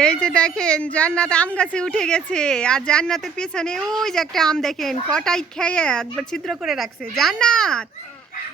এই যে দেখেন, জান্নাত আম গাছে উঠে গেছে। আর জান্নাতের পিছনে ওই যে একটা আম দেখেন, কটাই খেয়ে একবার ছিদ্র করে রাখছে। জান্নাত,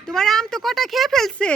তোমার আম তো কটা খেয়ে ফেলছে?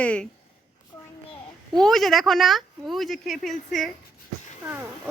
ওই যে দেখো না, ওই যে খেয়ে ফেলছে।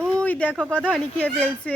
ওই দেখো কতখানি খেয়ে ফেলছে।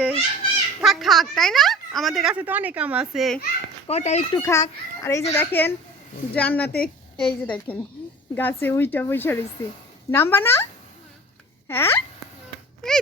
থাক, খাক, তাই না? আমাদের কাছে তো অনেক আম আছে। কটা একটু খাক। আর এই যে দেখেন, জান্নাতে এই যে দেখেন, গাছে উইটা বসে রয়েছে। নামবা না? হ্যাঁ?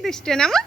দুষ্ট নামা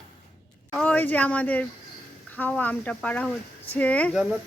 ওই যে আমাদের খাওয়া আমটা পাড়া হচ্ছে। জান্নাত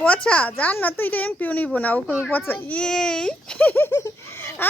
পচা? জান না তুই এমপিও নিব না ওকে পচা এই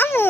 আমু।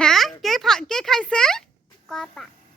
হ্যাঁ? কে কে খাইছে?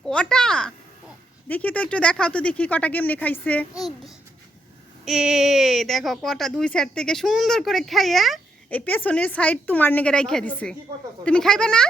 কটা? দেখি তো একটু দেখাও তো দেখি কটা কেমনে খাইছে। এ দেখো কটা দুই সাইড থেকে সুন্দর করে খাইয়ে এই পেছনের সাইড তোমার নেগে রাইখা দিছে। তুমি খাইবে না?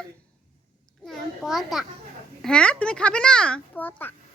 হ্যাঁ তুমি খাবে না?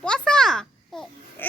পচা?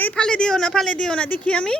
এই ফালে দিও না ফালে দিও না দেখি আমি।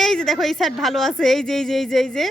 এই যে দেখো এই সাইড ভালো আছে এই যে এই যে এই যে এই যে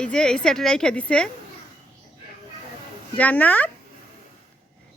এই যে এই সাইড রাইখা দিছে। জান্নাত?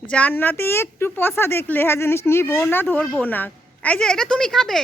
জান্নাতে একটু পচা দেখলে হ্যাঁ জিনিস নিবো না ধরবো না। এই যে এটা তুমি খাবে।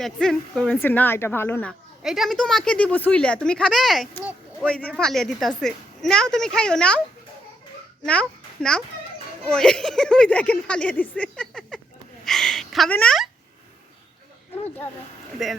দেখছেন করবেন সে, না এটা ভালো না। এটা আমি তোমাকে দিব শুইলে তুমি খাবে? ওই যে ফালিয়ে দিতেছে। নাও তুমি খাইও নাও। নাও নাও। ওই ওই দেখেন ফালিয়ে দিছে। খাবে না?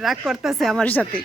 রাগ করতেছে আমার সাথে।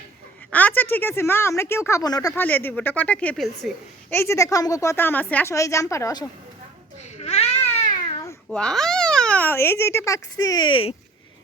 আচ্ছা ঠিক আছে মা আমরা কেউ খাব না ওটা ফালিয়ে দিব ওটা কটা খেয়ে ফেলছি। এই যে দেখো আমাকে কত আম আছে। আসো এই জাম পারো আসো। ওয়াও এই যে এটা পাকছে।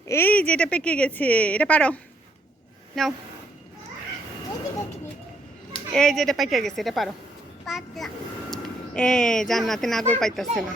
এই যে এটা পেকে গেছে। এটা পারো নাও। এই যে এটা পেকে গেছে, এটা পারো। এ জান্নাতে নাগর পাইতেছে না।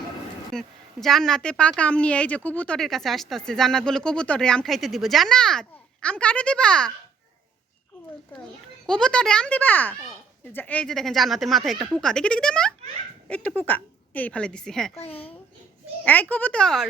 জান্নাতে পাকা আম নিয়ে এই যে কবুতরের কাছে আসতেছে। জান্নাত বলে, কবুতরে আম খাইতে দিব। জান্নাত, আম কারে দিবা? কবুতরে আম দিবা? এই যে দেখেন জান্নাতের মাথায় একটা পোকা। দেখি দেখি মা, একটা পোকা। এই ফেলে দিছি হ্যাঁ। এই কবুতর,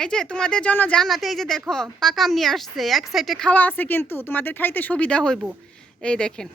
এই যে তোমাদের জন্য জান্নাতে এই যে দেখো পাকাম নিয়ে আসছে। এক সাইডে খাওয়া আছে কিন্তু, তোমাদের খাইতে সুবিধা হইব। এই দেখেন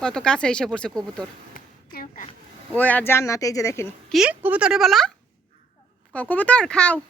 কত কাছে এসে পড়ছে কবুতর। ওই আর জান্নাতে এই যে দেখেন। কি কবুতরে বলো? ক- কবুতর? খাও।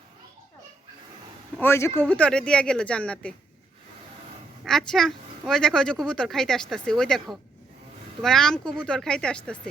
ওই যে কবুতরে দিয়া গেল জান্নাতে। আচ্ছা ওই দেখো ওই যে কবুতর খাইতে আসতেছে। ওই দেখো তোমার আম কবুতর খাইতে আসতেছে।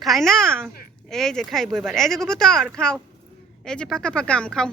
খায় না। এই যে খাইবো এবার। এই যে কবুতর খাও। এই যে পাকা পাকা আম খাও।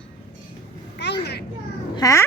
হ্যাঁ?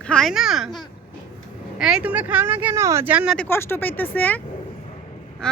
খায় না। এই তোমরা খাও না কেন? জান্নাতে কষ্ট পাইতেছে।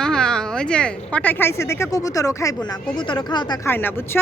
আহা ওই যে কটাই খাইছে? দেখে কবুতরও খাইবো না। কবুতরও খাওয়া তা খায় না বুঝছ?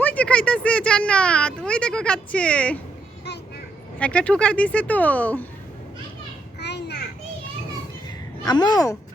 ওই যে খাইতেছে জান্নাত ওই দেখো খাচ্ছে। একটা ঠুকার দিছে তো। আম্মু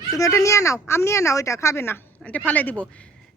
তুমি ওটা নিয়ে নাও। আম নিয়ে নাও ওইটা খাবে না। এটা ফালে দিব।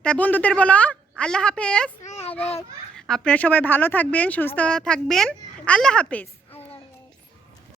তাই বন্ধুদের বলো আল্লাহ হাফেজ। আপনারা সবাই ভালো থাকবেন সুস্থ থাকবেন। আল্লাহ হাফেজ।